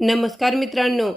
नमस्कार मित्रांनो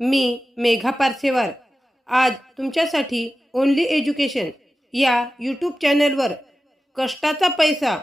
मी मेघा पारसेवार. आज तुमच्यासाठी ओनली एज्युकेशन या यूट्यूब चॅनलवर कष्टाचा पैसा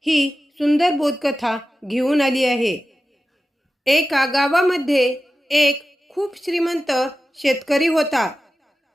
ही सुंदर बोधकथा घेऊन आली आहे. एका गावामध्ये एक खूप श्रीमंत शेतकरी होता.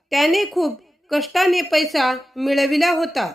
त्याने खूप कष्टाने पैसा मिळविला होता.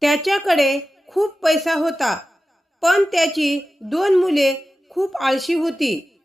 त्याच्याकडे खूप पैसा होता. पण त्याची दोन मुले खूप आळशी होती.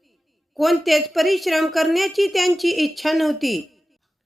कोणतेच परिश्रम करण्याची त्यांची इच्छा नव्हती.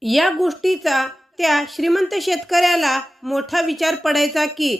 या गोष्टीचा त्या श्रीमंत शेतकऱ्याला मोठा विचार पडायचा की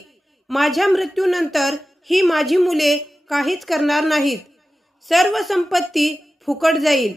माझ्या मृत्यूनंतर ही माझी मुले काहीच करणार नाहीत. सर्व संपत्ती फुकट जाईल.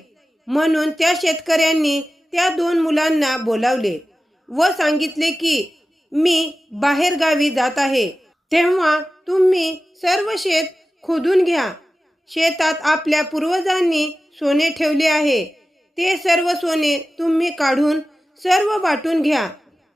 म्हणून त्या शेतकऱ्यांनी त्या दोन मुलांना बोलावले व सांगितले की मी बाहेर गावी जात आहे. तेव्हा तुम्ही सर्व शेत खोदून घ्या. शेतात आपल्या पूर्वजांनी सोने ठेवले आहे. ते सर्व सोने तुम्ही काढून सर्व वाटून घ्या.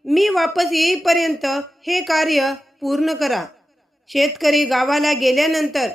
मी वापस येईपर्यंत हे कार्य पूर्ण करा. शेतकरी गावाला गेल्यानंतर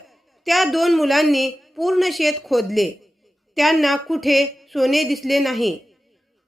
त्या दोन मुलांनी पूर्ण शेत खोदले. त्यांना कुठे सोने दिसले नाही.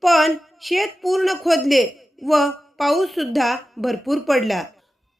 पण शेत पूर्ण खोदले व पाऊससुद्धा भरपूर पडला.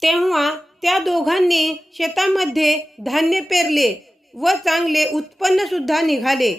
तेव्हा त्या दोघांनी शेतामध्ये धान्य पेरले. व चांगले उत्पन्न सुद्धा निघाले.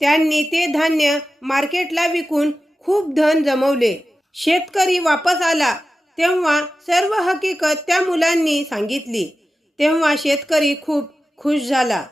त्यांनी ते धान्य मार्केटला विकून खूप धन जमवले. शेतकरी वापस आला तेव्हा सर्व हकीकत त्या मुलांनी सांगितली. तेव्हा शेतकरी खूप खुश झाला.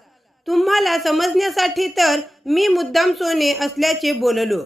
तुम्हाला समजण्यासाठी तर मी मुद्दाम सोने असल्याचे बोललो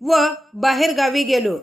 व बाहेरगावी गेलो.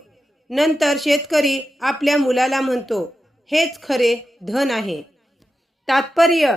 नंतर शेतकरी आपल्या मुलाला म्हणतो हेच खरे धन आहे. तात्पर्य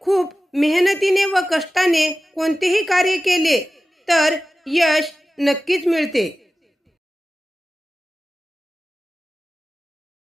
खूप मेहनतीने व कष्टाने कोणतेही कार्य केले तर यश नक्कीच मिळते.